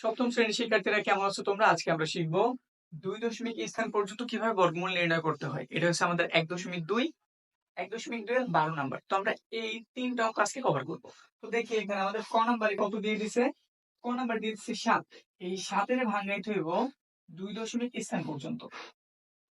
সপ্তম শ্রেণির শিক্ষার্থীরা কেমন আছো তোমরা? আজকে আমরা শিখব দুই দশমিক স্থান পর্যন্ত কীভাবে বর্গমূল নির্ণয় করতে হয়। এটা হচ্ছে আমাদের এক দশমিক দুই, এক দশমিক দুই বারো নাম্বার। তো আমরা এই তিনটা অঙ্ক আজকে কভার করব। তো দেখি এখানে আমাদের ক নাম্বারে কত দিয়ে দিছে? ক নাম্বার দিয়ে দিচ্ছে সাত। এই সাতের ভাঙাইতে হইব দুই দশমিক স্থান পর্যন্ত।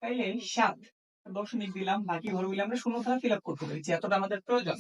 তাইলে সাত দশমিক দিলাম, বাকি ঘরগুলো আমরা শূন্য দ্বারা ফিল আপ করতে পারি, যে এতটা আমাদের প্রয়োজন।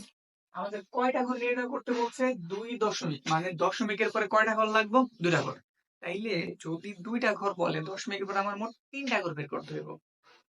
আমাদের কয়টা ঘর নির্ণয় করতে বলছে? দুই দশমিক মানে দশমিকের পরে কয়টা ঘর লাগবে? দুইটা ঘর। তাইলে যদি দুইটা ঘর বলে, দশমিকের পরে আমার মোট তিনটা ঘর বের করতে হবে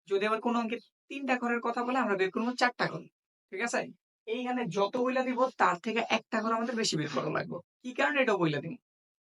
যদি আবার কোনো অঙ্কে তিনটা ঘরের কথা বলে, আমরা বের করব চারটা ঘর। ঠিক আছে? এইখানে যত বইলা দিব, তার থেকে একটা ঘর আমাদের বেশি বের করা লাগবে। কি কারণে এটা বইলা দিব?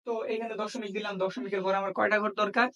তো এখানে দশমিক দিলাম, দশমিকের পরে আমার কয়টা ঘর দরকার?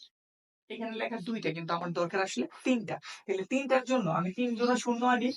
এখানে লেখা দুইটা, কিন্তু আমার দরকার আসলে তিনটা। তাহলে তিনটার জন্য আমি তিন জোড়া শূন্য আনি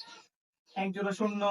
এক জোড়া শূন্য,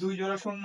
দুই জোড়া শূন্য,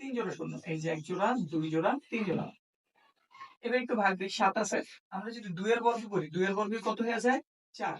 তিন জোড়া শূন্য। এই যে এক জোড়া, দুই জোড়া, তিন জোড়া। এবার একটু ভাগ দিই সাত আছে। আমরা যদি দুইয়ের বর্গ করি, দুইয়ের বর্গ কত হয়ে যায়? চার।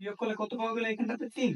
বিয়োগ করলে কত পাওয়া গেলে এখানটাতে? তিন।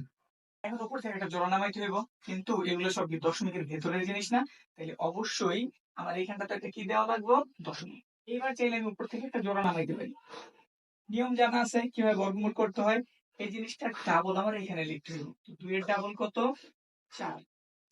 এখন উপর থেকে একটা জোড়া নামাইতে হইব। কিন্তু এগুলো সব কি দশমিকের ভেতরের জিনিস না? তাহলে অবশ্যই আমার এইখানটাতে একটা কি দেওয়া লাগবে? দশমিক। এবার চাইলে আমি উপর থেকে একটা জোড়া নামাইতে পারি। নিয়ম জানা আছে কীভাবে বর্গমূল করতে হয়? এই জিনিসটা ডাবল আমার এখানে লিখতে হবে দুইয়ের ডাবল কত? চার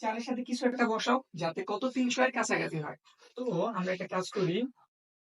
চারের সাথে কিছু একটা বসাও, যাতে কত তিনশো এর কাছাকাছি হয়। তো আমরা একটা কাজ করি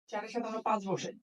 চারের সাথে আমরা পাঁচ বসাই।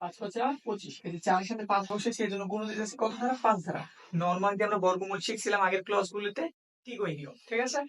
পাঁচ পাঁচা ধারা? নর্মাল যে আমরা বর্গমূল শিখছিলাম আগের ক্লাস গুলিতে, ঠিক ওই ঠিক আছে?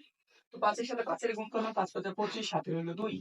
তো পাঁচের সাথে পাঁচের গুণ করলাম পাঁচা পঁচিশ সাথে হইল দুই,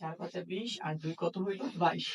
চার পাঁচা বিশ, আর দুই কত হইল বাইশ।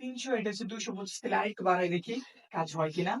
তিনশো, এটা হচ্ছে দুইশো পঁচিশ, তাহলে আরেকটু বাড়াই দেখি কাজ হয় কিনা।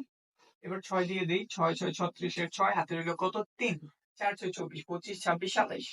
এবার ছয় দিয়ে দিই, ছয় ছয়, ছত্রিশের ছয়, হাতে রইল কত? তিন, চার, ছয়, চব্বিশ, পঁচিশ, ছাব্বিশ, সাতাইশ।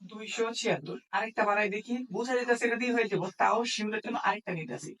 দুইশো ছিয়াত্তর। আরেকটা বাড়াই দেখি। বোঝা যেতেছে এটা দিয়ে হয়ে যাব। তাও শিমুলের জন্য আরেকটা নিতেছি।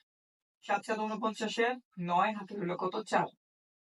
সাত সাত, উনপঞ্চাশের নয়, হাতে রইল কত? চার।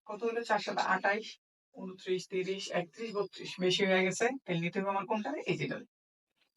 কত হলো? চার, সাত আঠাইশ উনত্রিশ, তিরিশ, একত্রিশ, বত্রিশ। বেশি হয়ে গেছে। তাহলে নিতে হবে আমার কোনটা এই যেটা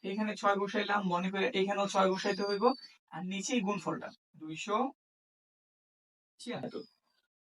এখানে ছয় বসাইলাম। মনে করে এখানেও ছয় বসাইতে হইব। আর নিচেই গুণফলটা। দুইশো ছিয়াত্তর।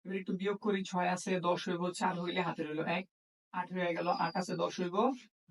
এবার একটু বিয়োগ করি ছয় আছে, দশ হইব, চার হইলে হাতে রইল এক, আট হয়ে গেল, আট আছে, দশ হইব,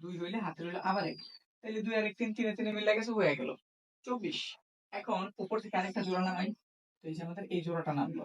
দুই হইলে হাতে রইল আবার এক। তাহলে দুই আর এক তিন, তিনে তিনে মিলে গেছে হয়ে গেল। চব্বিশ। এখন উপর থেকে আরেকটা জোড়া নামাই। তো এই যে আমাদের এই জোড়াটা নামলো।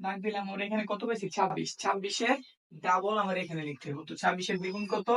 দাগ দিলাম ওর এখানে কত পেয়েছি ছাব্বিশ। ছাব্বিশের ডাবল আমার এখানে লিখতে হবে তো ছাব্বিশের দ্বিগুণ কত?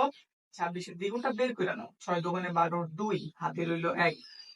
ছাব্বিশের দ্বিগুণটা বের করে নাও। ছয় দোকানে বারো, দুই হাতে রইল এক।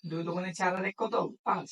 দুই দোকানে চার আর এক কত? পাঁচ।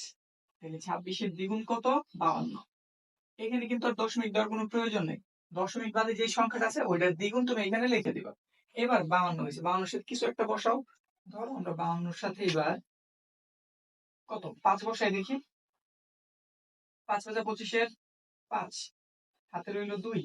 তাহলে ছাব্বিশের দ্বিগুণ কত? বাউন্ন। এখানে কিন্তু আর দশমিক দেওয়ার কোনো প্রয়োজন নেই। দশমিক বাদে যে সংখ্যাটা আছে, ওইটার দ্বিগুণ তুমি এখানে লিখে দিবা। এবার বাউন্ন হয়েছে। বাউন্নর সাথে কিছু একটা বসাও। ধরো আমরা বাউন্নর সাথে এবার কত? পাঁচ বসাই দেখি। পাঁচ হাজার পঁচিশের পাঁচ। হাতে রইল দুই।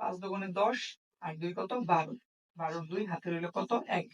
পাঁচ দোকানে দশ আর দুই কত? বারো। বারোর দুই, হাতে রইল কত? এক।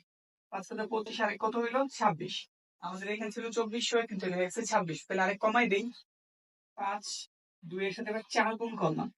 পাঁচ হাজার পঁচিশ আর এক কত হইল? ছাব্বিশ। আমাদের এখানে ছিল চব্বিশশো কিন্তু এখানে হচ্ছে ছাব্বিশ। তাহলে আরেক কমাই দেই। পাঁচ দুই এর সাথে এবার চার গুণ করলাম।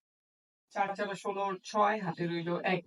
চার চার ষোলো, ছয়, হাতে রইল এক।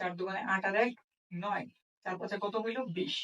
চার দোকানে আট আর এক, নয়। চার পাঁচে কত হইল? বিশ।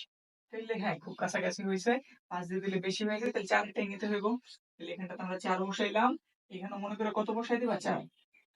তাহলে হ্যাঁ খুব কাছাকাছি হয়েছে পাঁচ দিয়ে দিলে বেশি হয়ে গেছে তাহলে চারটাই নিতে হইব। তাহলে এখানটাতে আমরা চার বসাইলাম। এখানে মনে করে কত বসাই দিবা? চার।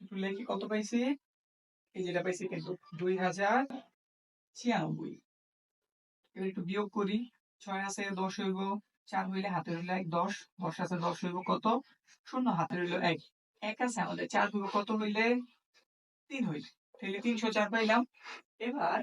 একটু লেখি কত পাইছি? এই যেটা পাইছি কিন্তু দুই হাজার ছিয়ানব্বই। এবার একটু বিয়োগ করি। ছয় আছে দশ হইব। চার হইলে হাতে রইল এক, দশ দশ আছে, দশ হইব কত? শূন্য, হাতে রইল এক। এক আছে আমাদের, চার হইব কত হইলে? তিন হইলে। তাহলে তিনশো চার পাইলাম। এবার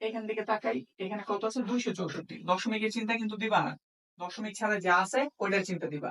এখান থেকে তাকাই, এখানে কত আছে? দুইশো চৌষট্টি। দশমিকের চিন্তা কিন্তু দিবা না। দশমিক ছাড়া যা আছে, ওইটার চিন্তা দিবা।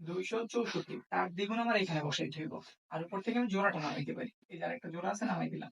দুইশো চৌষট্টি। তার দ্বিগুণ আমার এখানে বসাইতে হইব। আর উপর থেকে আমি জোড়াটা নামাইতে পারি। এই যার একটা জোড়া আছে, নামাই দিলাম।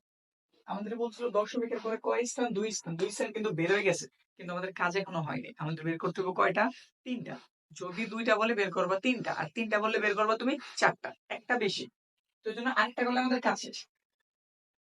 আমাদের বলছিল দশমিকের পরে কয় স্থান? দুই স্থান। দুই স্থান কিন্তু বের হয়ে গেছে। কিন্তু আমাদের কাজ এখনও হয়নি। আমাদের বের করতে হবে কয়টা? তিনটা। যদি দুইটা বলে বের করবা তিনটা, আর তিনটা বললে বের করবা তুমি চারটা, একটা বেশি। তো এই জন্য আরেকটা করলে আমাদের কাজ শেষ।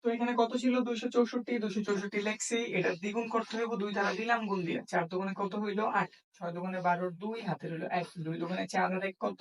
তো এখানে কত ছিল? দুইশো চৌষট্টি দুইশো চৌষট্টি লেখছি। এটা দ্বিগুণ করতে হইব, দুই দ্বারা দিলাম গুণ দিয়ে। চার দোকানে কত হইল? আট। ছয় দোকানে বারোর দুই। হাতে রইল এক। দুই দোকানে চার আর এক কত?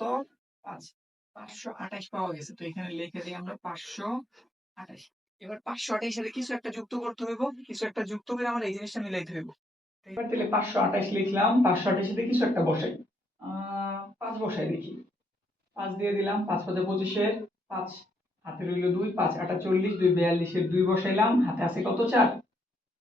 পাঁচ। পাঁচশো আঠাশ পাওয়া গেছে। তো এখানে লিখে দিই আমরা পাঁচশো আঠাশ। এবার পাঁচশো আঠাশ সাথে কিছু একটা যুক্ত করতে হইব। কিছু একটা যুক্ত করে আমরা এই জিনিসটা মিলাইতে হইব। এবার তাহলে পাঁচশো আঠাশ লিখলাম, পাঁচশো আঠাশ সাথে কিছু একটা বসাই। পাঁচ বসাই দেখি। পাঁচ দিয়ে দিলাম, পাঁচ পাঁচে পঁচিশে, পাঁচ হাতে রইল দুই, পাঁচ আটা চল্লিশ, দুই বিয়াল্লিশের দুই বসাইলাম, হাতে আছে কত চার?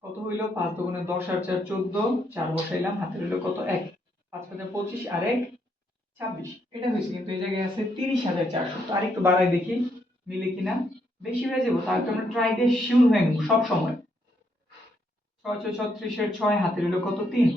কত হইল? পাঁচ দোকানে দশ আর চার চোদ্দ, চার বসাইলাম হাতে রইল কত এক? পাঁচ পাঁচে পঁচিশ আর এক, ছাব্বিশ। এটা হয়েছে কিন্তু এই জায়গায় আছে তিরিশ হাজার চারশো। তো আরেকটু বাড়াই দেখি, মিলে কিনা? বেশি হয়ে যাব, তার আমরা ট্রাই দিয়ে শিওর হয়ে নেব সব সময়। ছয় ছয় ছত্রিশের ছয় হাতে রইল কত? তিন।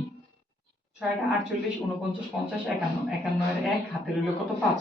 ছয়টা আটচল্লিশ উনপঞ্চাশ পঞ্চাশ, একান্ন। একান্ন এর এক হাতে রইল কত? পাঁচ।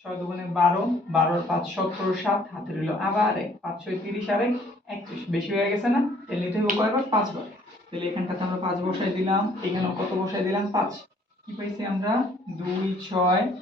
ছয় দুগুণে বারো, বারোর পাঁচ, সতেরো, সাত হাতে রইল আবার এক। পাঁচ, ছয়, তিরিশ, আর এক, একত্রিশ। বেশি হয়ে গেছে না? তাহলে নিতে হবে কয়বার? পাঁচবার। তাহলে এখানটাতে আমরা পাঁচ বসাই দিলাম। এখানে কত বসাই দিলাম? পাঁচ। কি পাইছি আমরা? দুই, ছয়,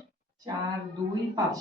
চার, দুই, পাঁচ।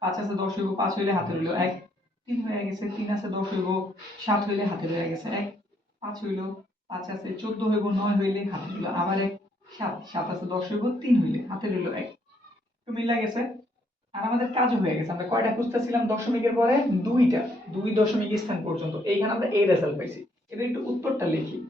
পাঁচ আছে দশ হইব, পাঁচ হইলে হাতে রইল এক। তিন হয়ে গেছে, তিন আছে দশ হইব, সাত হইলে হাতে রয়ে গেছে এক। পাঁচ হইল, পাঁচ আছে, চোদ্দ হইব, নয় হইলে হাতে রইল আবার এক, সাত সাত আছে, দশ হইব, তিন হইলে হাতে রইল এক। তো মিলা গেছে? আর আমাদের কাজ হয়ে গেছে, আমরা কয়টা খুঁজতেছিলাম দশমিকের পরে? দুইটা, দুই দশমিক স্থান পর্যন্ত। এইখানে আমরা এই রেজাল্ট পাইছি। এবার একটু উত্তরটা লিখি।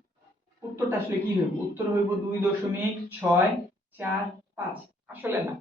উত্তরটা আসলে কি হইব? উত্তর হইব দুই দশমিক ছয়, চার, পাঁচ। আসলে না।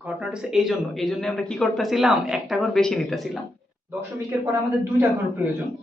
ঘটনাটা হচ্ছে এই জন্য এই জন্য আমরা কি করতেছিলাম? একটা ঘর বেশি নিতেছিলাম। দশমিকের পরে আমাদের দুইটা ঘর প্রয়োজন।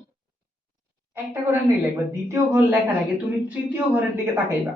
একটা ঘর আমি লিখবা দ্বিতীয় ঘর লেখার আগে তুমি তৃতীয় ঘরের দিকে তাকাইবা।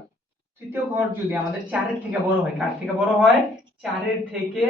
তৃতীয় ঘর যদি আমাদের চারের থেকে বড় হয়, কার থেকে বড় হয়? চারের থেকে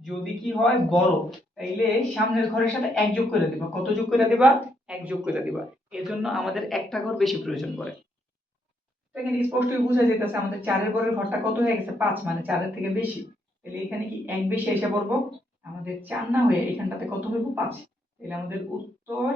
যদি কি হয়? বড়। তাইলে সামনের ঘরের সাথে এক যোগ করে দিবা। কত যোগ করে দিবা? এক যোগ করে দিবা। এজন্য আমাদের একটা ঘর বেশি প্রয়োজন পড়ে। এখানে স্পষ্টই বোঝা যেতেছে আমাদের চারের ঘরের ঘরটা কত হয়ে গেছে? পাঁচ মানে চারের থেকে বেশি। তাহলে এখানে কি এক বেশি এসে পড়ব? আমাদের চার না হয়ে এখানটাতে কত হইব? পাঁচ। তাহলে আমাদের উত্তর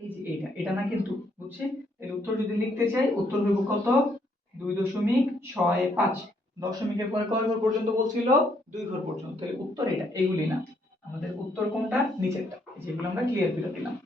এই যে এটা এটা না কিন্তু, বুঝছি? তাহলে উত্তর যদি লিখতে চাই, উত্তর হইব কত? দুই দশমিক ছয় পাঁচ। দশমিকের পরে কয় ঘর পর্যন্ত বলছিল? দুই ঘর পর্যন্ত। তাহলে উত্তর এটা এইগুলি না। আমাদের উত্তর কোনটা? নিচেরটা। যেগুলো আমরা ক্লিয়ার করে দিলাম।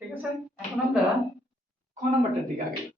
ঠিক আছে? এখন আমরা খ নাম্বারটার দিকে আগে।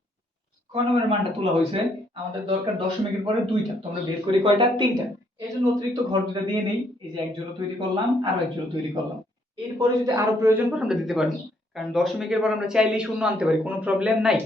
খ নম্বরের মানটা তোলা হয়েছে। আমাদের দরকার দশমিকের পরে দুইটা। তো আমরা বের করি কয়টা? তিনটা। এই জন্য অতিরিক্ত ঘর দুটা দিয়ে নেই। এই যে এক তৈরি করলাম, আরও এক তৈরি করলাম। এরপরে যদি আরও প্রয়োজন পড়ে, আমরা দিতে পারব। কারণ দশমিকের পর আমরা চাইলেই শূন্য আনতে পারি, কোনো প্রবলেম নাই।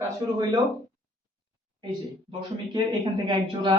কাজ শুরু হইল। এই যে, দশমিকের এখান থেকে এক জোড়া,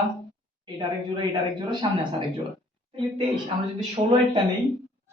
এটা আরেক জোড়া, এটা আরেক জোড়া, সামনে আছে আরেক জোড়া। তাহলে তেইশ, আমরা যদি ষোলো একটা নেই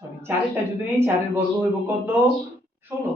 সরি চারেরটা যদি নেই, চারের বর্গ হইব কত? ষোলো।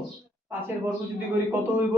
পাঁচের বর্গ যদি করি কত হইব?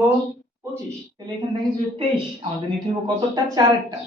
পঁচিশ। তাহলে এখান থেকে যদি তেইশ, আমাদের নিতে হইব কতটা? চারেরটা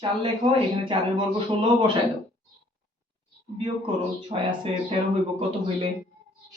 চার লেখো, এখানে চারের বর্গ ষোলো বসায় দাও। বিয়োগ করো, ছয় আছে, তেরো হইব, কত হইলে?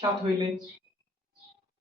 সাত হইলে।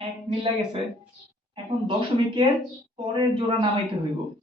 এক মিলা গেছে। এখন দশমিকের পরের জোড়া নামাইতে হইব।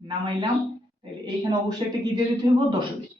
নামাইলাম তাহলে এইখানে অবশ্যই একটা কি দিয়ে দিতে হইব দশমিক।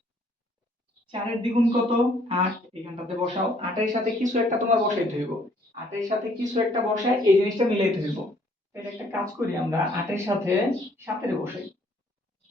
চারের দ্বিগুণ কত? আট। এখানটাতে বসাও। আটের সাথে কিছু একটা তোমার বসাইতে হইব। আটের সাথে কিছু একটা বসায় এই জিনিসটা মিলাইতে হইব। তাহলে একটা কাজ করি আমরা, আটের সাথে সাতের বসাই।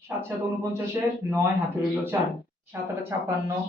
সাত সাত উনপঞ্চাশের নয় হাতে রইল চার। সাত আটা ছাপ্পান্ন,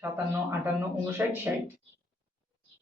সাতান্ন, আটান্ন উনষাট ষাট।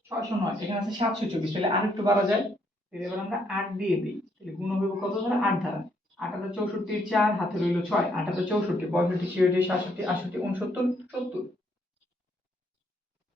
ছয়শো নয়, এখানে আছে সাতশো চব্বিশ, তাহলে আর একটু বাড়া যায়। তাহলে এবার আমরা আট দিয়ে দিই, তাহলে গুণ হবে কত? ধরে আট ধারা আটাটা চৌষট্টির চার, হাতে রইল ছয় আটাটা চৌষট্টি, পঁয়ষট্টি, ছিয়াশি, সাতষট্টি, আটষট্টি, উনসত্তর, সত্তর।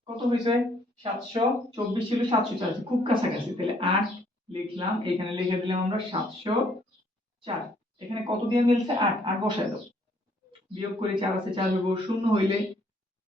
কত হয়েছে? সাতশো চব্বিশ ছিল সাতশো চার খুব কাছাকাছি। তাহলে আট লিখলাম, এখানে লিখে দিলাম আমরা সাতশো চার। এখানে কত দিয়ে মিলছে? আট আট বসায় দাও। বিয়োগ করে চার আছে, চার হইব শূন্য হইলে,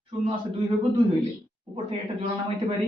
শূন্য আছে, দুই হইব, দুই হইলে। উপর থেকে একটা জোড়া নামাইতে পারি।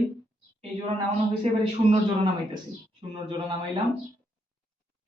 এই জোড়া নামানো হয়েছে, এবারে শূন্যর জোড়া নামাইতেছি। শূন্যর জোড়া নামাইলাম।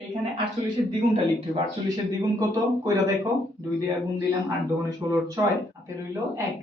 এখানে আটচল্লিশের দ্বিগুণটা লিখতে হবে। আটচল্লিশের দ্বিগুণ কত? কইরা দেখো, দুই দিয়ে গুণ দিলাম, আট দোকানে ষোলোর ছয়, হাতে রইল এক।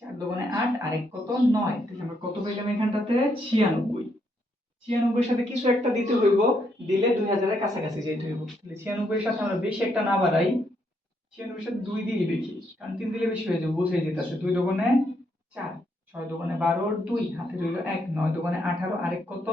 চার দোকানে আট আর এক কত? নয়। তাহলে আমরা কত পাইলাম এখানটাতে? ছিয়ানব্বই। ছিয়ানব্বইয়ের সাথে কিছু একটা দিতে হইব, দিলে দুই হাজারের কাছাকাছি যেতে হইব। তাহলে ছিয়ানব্বইয়ের সাথে আমরা বেশি একটা না বাড়াই, ছিয়ানব্বইয়ের সাথে দুই দিই দেখি। কারণ তিন দিলে বেশি হয়ে যাবে বুঝে যেতেছে। দুই দোকানে ছয় দোকানে বারো দুই, হাতে রইল এক, নয় দোকানে আঠারো, আরেক কত?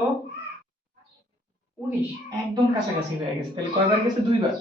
উনিশ, একদম কাছাকাছি হয়ে গেছে। তাহলে কয়বার গেছে? দুইবার।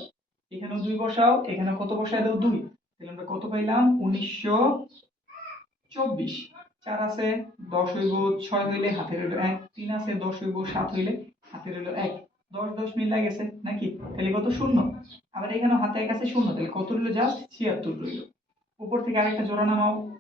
এখানেও দুই বসাও এখানে কত বসায় দাও? দুই। তাহলে আমরা কত পাইলাম? উনিশশো চব্বিশ। চার আছে, দশ হইব ছয় হইলে হাতে রইল এক, তিন আছে, দশ হইব সাত হইলে হাতে রইল এক। দশ দশ মিল গেছে, নাকি? তাহলে কত? শূন্য। আবার এখানে হাতে এক আছে, শূন্য। তাহলে কত রইল? জাস্ট ছিয়াত্তর রইল। উপর থেকে আরেকটা জোড়া নামাও।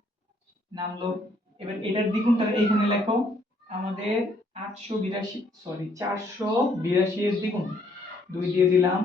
নামলো এবার এটার দ্বিগুণটা এইখানে লেখো, আমাদের আটশো বিরাশি সরি চারশো বিরাশি এর দ্বিগুণ। দুই দিয়ে দিলাম,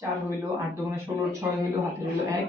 চার হইল আট দোকানে ষোলো, ছয় হইল হাতে রইল এক,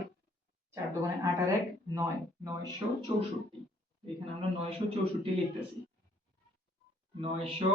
চার দোকানে আট আর এক, নয়, নয়শো চৌষট্টি। এখানে আমরা নয়শো চৌষট্টি লিখতেছি। নয়শো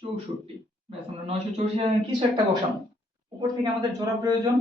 চৌষট্টি। ব্যাস, আমরা নয়শো চৌষট্টি কিছু একটা বসানো উপর থেকে আমাদের জোড়া প্রয়োজন।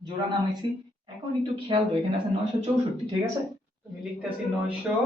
জোড়া নামাইছি এখন একটু খেয়াল দাও, এখানে আছে নয়শো চৌষট্টি, ঠিক আছে? তুমি লিখতে আছি নয়শো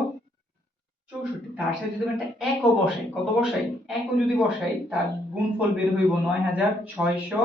চৌষট্টি। তার সাথে যদি আমি একটা একও বসাই, কত বসাই? একও যদি বসাই, তার গুণফল বের হইব নয় হাজার ছয়শো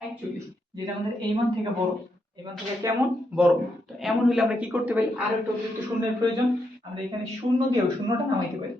একচল্লিশ। যেটা আমাদের এই মান থেকে বড়, এই মান থেকে কেমন? বড়। তো এমন হলে আমরা কি করতে পারি? আরও একটা অতিরিক্ত শূন্যের প্রয়োজন। আমরা এখানে শূন্য দিয়েও শূন্যটা নামাইতে পারি।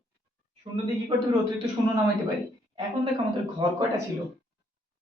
শূন্য দিয়ে কি করতে পারি? অতিরিক্ত শূন্য নামাইতে পারি। এখন দেখো আমাদের ঘর কয়টা ছিল?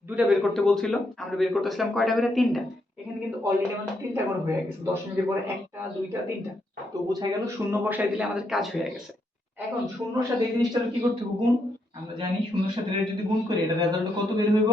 দুটা বের করতে বলছিল। আমরা বের করতেছিলাম কয়টা করে তিনটা। এখানে কিন্তু অলরেডি আমাদের তিনটা করে হয়ে গেছে। দশমিকের পরে একটা, দুইটা, তিনটা। তো বোঝা গেল শূন্য বসাই দিলে আমাদের কাজ হয়ে গেছে। এখন শূন্যর সাথে এই জিনিসটা কি করতে হবে? গুণ? আমরা জানি শূন্যর সাথে এটা যদি গুণ করি এটা রেজাল্ট কত বের হইব?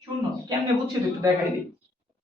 শূন্য। কেমনে বুঝছি তো একটু দেখাই দিই।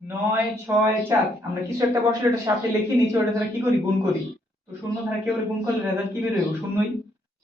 নয়, ছয়, চার। আমরা কিছু একটা বসলে এটা সাথে লিখি, নিচে ওটা দ্বারা কি করি? গুণ করি। তো শূন্য ধারা কেউ গুণ করলে রেজাল্ট কি বের হইব? শূন্যই।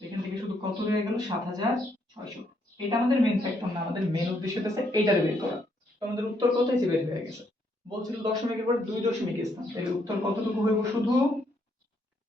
এখান থেকে শুধু কত রয়ে গেল? সাত হাজার ছয়শো। এটা আমাদের মেন ফ্যাক্টর না, আমাদের মেন উদ্দেশ্য হচ্ছে এইটার বের করা। তো আমাদের উত্তর কত হয়েছে বের হয়ে গেছে? বলছিল দশমিকের পরে দুই দশমিক স্থান। তাহলে উত্তর কতটুকু হইব শুধু?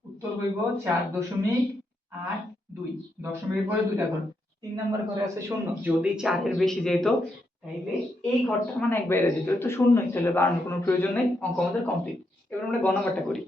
উত্তর হইব চার দশমিক আট দুই। দশমিকের পরে দুইটা ঘর। তিন নাম্বার ঘরে আছে শূন্য। যদি চারের বেশি যেত, তাইলে এই ঘরটা মানে এক বাইরে যেত। তো শূন্যই, তাহলে বাড়ানোর কোনো প্রয়োজন নেই। অঙ্ক আমাদের কমপ্লিট এবার আমরা গ করি।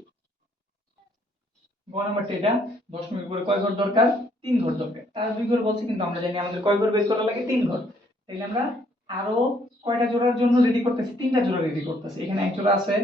গ এটা। দশমিকের পরে কয় ঘর দরকার? তিন ঘর দরকার। তারা দুই ঘর বলছে, কিন্তু আমরা জানি আমাদের কয় ঘর বের করা লাগে? তিন ঘর। তাইলে আমরা আরও কয়টা জোড়ার জন্য রেডি করতেছি? তিনটা জোড়া রেডি করতেছি। এখানে এক জোড়া আছে,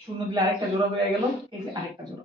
শূন্য দিলে আরেকটা জোড়া হয়ে গেল, এই যে আরেকটা জোড়া।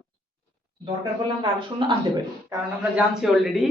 দরকার পড়লে আমরা আরও শূন্য আনতে পারি, কারণ আমরা জানছি অলরেডি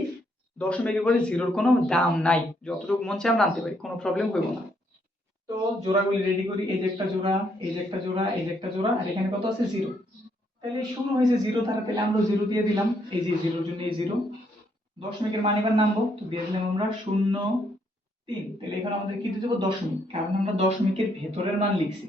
দশমিকের পরে জিরোর কোনো দাম নাই। যতটুকু মন চায় আমরা আনতে পারি, কোনো প্রবলেম হইব না। তো জোড়াগুলি রেডি করি, এই যে একটা জোড়া, এই যে একটা জোড়া, এই যে একটা জোড়া, আর এখানে কত আছে? জিরো। তাহলে শূন্য হয়েছে জিরো দ্বারা তাহলে আমরা জিরো দিয়ে দিলাম। এই যে জিরোর জন্য এই জিরো। দশমিকের মান এবার নামবো, তো দিয়ে দিলাম আমরা শূন্য তিন। তাহলে এখানে আমাদের কি দিতে হবে দশমিক। কারণ আমরা দশমিকের ভেতরের মান লিখছি।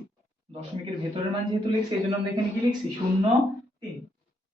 দশমিকের ভেতরের মান যেহেতু লিখছি এই জন্য আমরা এখানে কি লিখছি? শূন্য, তিন।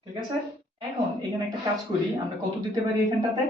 ঠিক আছে? এখন এখানে একটা কাজ করি। আমরা কত দিতে পারি এখানটাতে?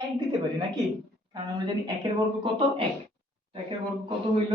এক দিতে পারি, নাকি? কারণ আমরা জানি একের বর্গ কত? এক। একের বর্গ কত হইল?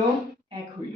এক হইল।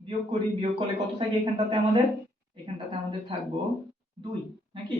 বিয়োগ করি। বিয়োগ করলে কত থাকে এখানটাতে আমাদের? এখানটাতে আমাদের থাকব দুই, নাকি?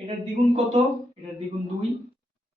এটার দ্বিগুণ কত? এটার দ্বিগুণ দুই।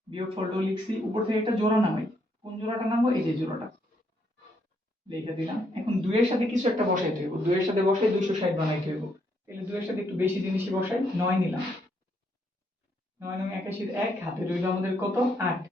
বিয়োগ ফলটাও লিখছি। উপর থেকে একটা জোড়া নামাই। কোন জোড়াটা নামবো? এই যে জোড়াটা। লিখে দিলাম। এখন দুইয়ের সাথে কিছু একটা বসাইতে হইব। দুইয়ের সাথে বসাই দুইশো ষাট বানাইতে হইব। তাহলে দুইয়ের সাথে একটু বেশি জিনিসই বসাই। নয় নিলাম। নয় নয় একাশির এক, হাতে রইল আমাদের কত? আট।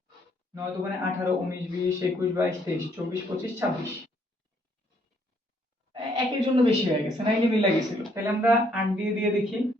নয় দোকানে আঠারো, উনিশ, বিশ, একুশ, বাইশ, তেইশ, চব্বিশ, পঁচিশ, ছাব্বিশ। একের জন্য বেশি হয়ে গেছে না? এই মিলা গেছিল। তাহলে আমরা আট দিয়ে দিয়ে দেখি।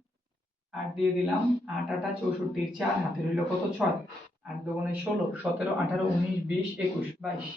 আট দিয়ে দিলাম। আট, আটা চৌষট্টি চার, হাতে রইল কত? ছয়। আট দোকানে ষোলো, সতেরো, আঠারো, উনিশ, বিশ, একুশ, বাইশ।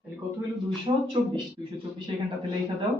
তাহলে কত হইল? দুইশো চব্বিশ। দুইশো চব্বিশ এখানটাতে লেখা দাও।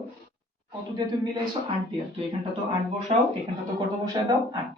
কত দিয়ে তুমি মিলাইছো? আট দিয়ে তো এখানটা তো আট বসাও, এখানটা তো কত বসায় দাও? আট।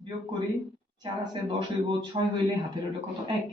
বিয়োগ করি, চার আছে, দশ হইব, ছয় হইলে হাতের ওটা কত? এক।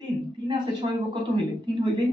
তিন। তিন আছে, ছয় হইব, কত হইলে? তিন হইলে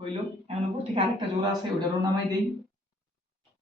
হইল এখন উপর থেকে আরেকটা জোড়া আছে, ওটারও নামাই দেই।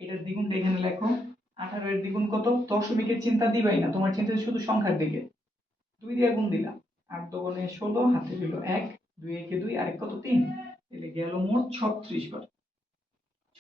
এটার দ্বিগুণটা এখানে লেখো। আঠারো এর দ্বিগুণ কত? দশমিকের চিন্তা দিবাই না। তোমার চিন্তা শুধু সংখ্যার দিকে। দুই দিয়ে গুণ দিলাম। আট দোকানে ষোলো, হাতে হইল এক, দুই একে দুই, আরেক কত? তিন। এলে গেল মোট ছত্রিশ বার।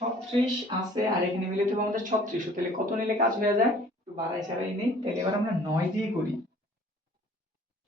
ছত্রিশ আছে, আর এখানে মিলে দেবো আমাদের ছত্রিশ। তাহলে কত নিলে কাজ হয়ে যায়? একটু বাড়াই ছাড়াই নেই। তাহলে এবার আমরা নয় দিয়ে করি।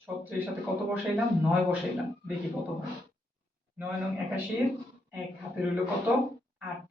ছত্রিশ সাথে কত বসাইলাম? নয় বসাইলাম। দেখি কত হয়। নয় নং একাশি, এক হাতে রইল কত? আট।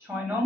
ছয় নং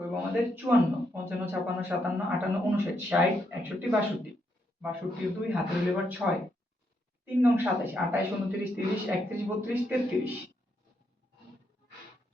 হইব আমাদের চুয়ান্ন, পঞ্চান্ন, ছাপ্পান্ন, সাতান্ন, আটান্ন উনষাট ষাট, একষট্টি, বাষট্টি। বাষট্টির দুই হাতে রইল এবার ছয়। তিন নং সাতাশ আঠাইশ উনত্রিশ, তিরিশ, একত্রিশ, বত্রিশ, তেত্রিশ।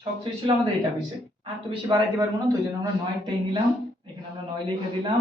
ছত্রিশ ছিল আমাদের এটা হয়েছে আর তো বেশি বাড়াইতে পারব না, তো জন্য আমরা নয় নয়টাই নিলাম। এখানে আমরা নয় লিখে দিলাম।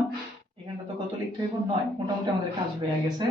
এখানটা তো কত লিখতে হইব? নয়। মোটামুটি আমাদের কাজ হয়ে গেছে।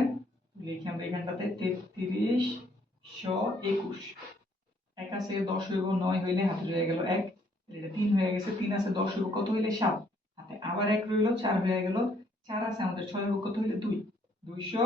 লিখে আমরা এখানটাতে তেত্রিশ, শ, একুশ। এক আছে দশ হইব, নয় হইলে হাতে হয়ে গেল এক। এটা তিন হয়ে গেছে, তিন আছে দশ হইব, কত হইলে সাত? হাতে আবার এক রইল, চার হয়ে গেল চার আছে, আমাদের ছয় কত হইলে দুই। দুইশো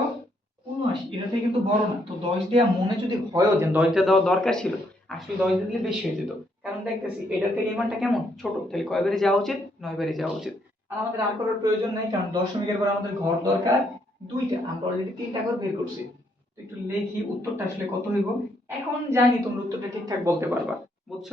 উনআশি, এটা থেকে কিন্তু বড় না। তো দশ দেওয়া মনে যদি হয়ও যে দশটা দেওয়া দরকার ছিল, আসলে দশ দিলে বেশি হয়ে যেত। কারণ দেখতেছি, এটার থেকে এই মানটা কেমন? ছোট। তাহলে কয়বারে যাওয়া উচিত? নয় বারে যাওয়া উচিত। আর আমাদের আর করার প্রয়োজন নাই, কারণ দশমিকের পর আমাদের ঘর দরকার দুইটা। আমরা অলরেডি তিনটা ঘর বের করছি। তো একটু লেখি উত্তরটা আসলে কত হইব? এখন জানি তোমরা উত্তরটা ঠিকঠাক বলতে পারবা, বুঝছ?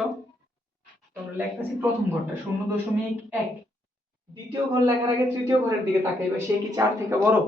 তোমরা লেখতেছি প্রথম ঘরটা, শূন্য দশমিক এক। দ্বিতীয় ঘর লেখার আগে তৃতীয় ঘরের দিকে তাকাইবে। সে কি চার থেকে বড়?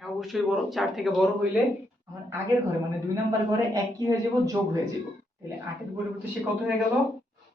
হ্যাঁ অবশ্যই বড়। চার থেকে বড় হইলে আমার আগের ঘরে মানে দুই নাম্বার ঘরে এক কি হয়ে যাব? যোগ হয়ে যাব। তাহলে আটের পরিবর্তে সে কত হয়ে গেল?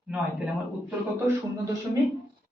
নয়। তাহলে আমার উত্তর কত? শূন্য দশমিক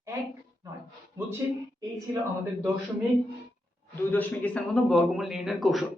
এক নয়। বুঝছি? এই ছিল আমাদের দশমিক দুই দশমিক স্থান পর্যন্ত বর্গমূল নির্ণয়ের কৌশল।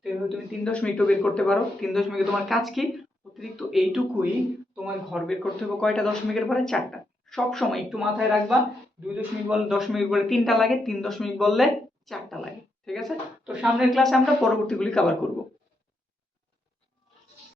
তো এভাবে তুমি তিন দশমিকটা বের করতে পারো। তিন দশমিকে তোমার কাজ কি? অতিরিক্ত এইটুকুই তোমার ঘর বের করতে হবে কয়টা দশমিকের পরে? চারটা। সব সময় একটু মাথায় রাখবা। দুই দশমিক বললে মিনিট বলে তিনটা লাগে, তিন দশমিক বললে চারটা লাগে, ঠিক আছে? তো সামনের ক্লাসে আমরা পরবর্তীগুলি কভার করব।